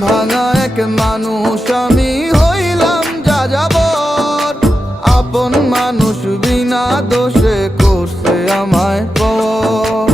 ভাঙা এক মানুষ, আমি হইলাম যা যাবর আপন মানুষ বিনা দোষে করছে আমায় পর।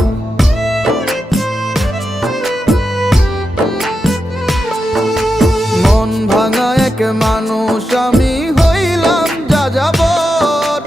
মন ভাঙা মানুষ, আমি হইলাম যা যাবর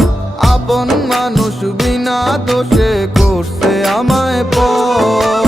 আপন মানুষ বিনা দোষে করছে আমায় পর।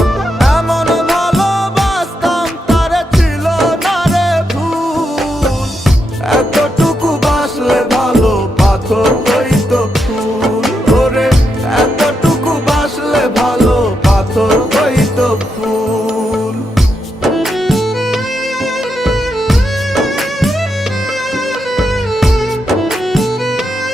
Oh.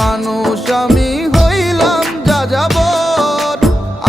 মানুষ আমি হইলাম যা যাব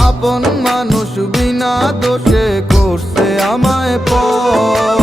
আপন মানুষ বিনা দোষে করছে আমায় পর।